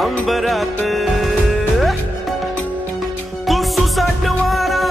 अंबरात तू सुसाट वारा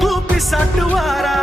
तू पिसाट वारा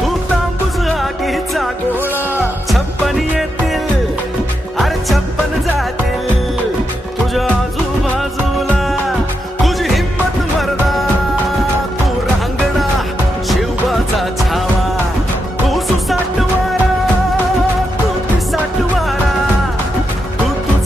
तू तांबूस आगीचा गोळा छप्पन येतील अरे छप्पन जाते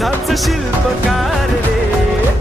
माझाच शिल्पकार रे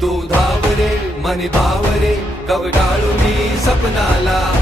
तू धावरे मन भावरे कवडाळू मी सपनाला.